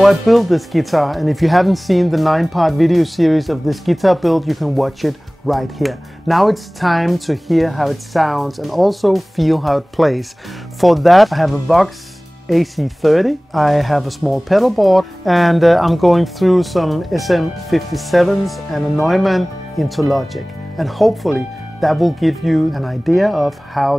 So I built this guitar and if you haven't seen the nine part video series of this guitar build, you can watch it right here. Now it's time to hear how it sounds and also feel how it plays. For that I have a Vox AC30, I have a small pedal board and uh, I'm going through some SM57s and a Neumann into Logic and hopefully that will give you an idea of how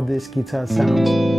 this guitar sounds.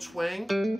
Twang. And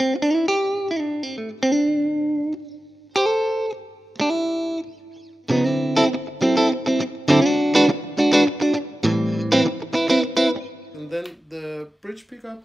then the bridge pickup.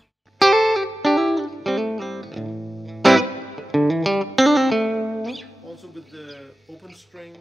Also with the open string.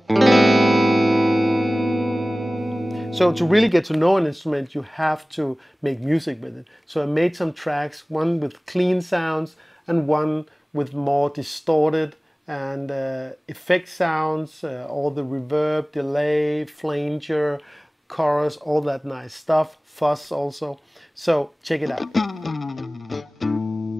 So to really get to know an instrument, you have to make music with it. So I made some tracks, one with clean sounds and one with more distorted and uh, effect sounds, uh, all the reverb, delay, flanger, chorus, all that nice stuff, fuzz also. So check it out.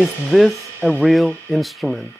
Is this a real instrument?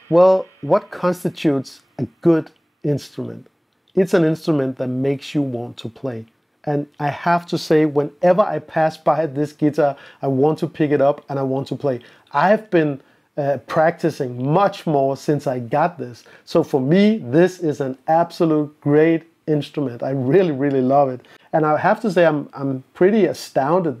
Well, what constitutes a good instrument? It's an instrument that makes you want to play. And I have to say, whenever I pass by this guitar, I want to pick it up and I want to play. I have been uh, practicing much more since I got this. So for me, this is an absolute great instrument. I really, really love it. And I have to say, I'm, I'm pretty astounded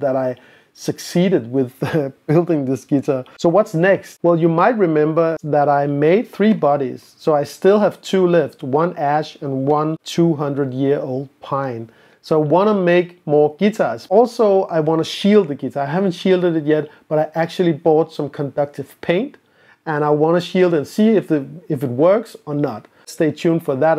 that I succeeded with building this guitar. So what's next? Well, you might remember that I made three bodies. So I still have two left, one ash and one 200 year old pine. So I want to make more guitars. Also, I want to shield the guitar. I haven't shielded it yet, but I actually bought some conductive paint and I want to shield and see if, the, if it works or not. Stay tuned for that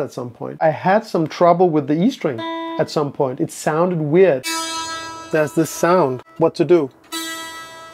at some point. I had some trouble with the E string at some point. It sounded weird. There's this sound. What to do?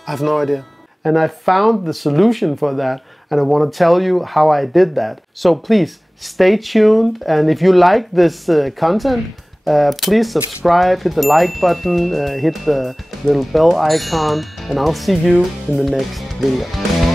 I have no idea. And I found the solution for that and I want to tell you how I did that. So please stay tuned and if you like this uh, content, uh, please subscribe, hit the like button, uh, hit the little bell icon, and I'll see you in the next video.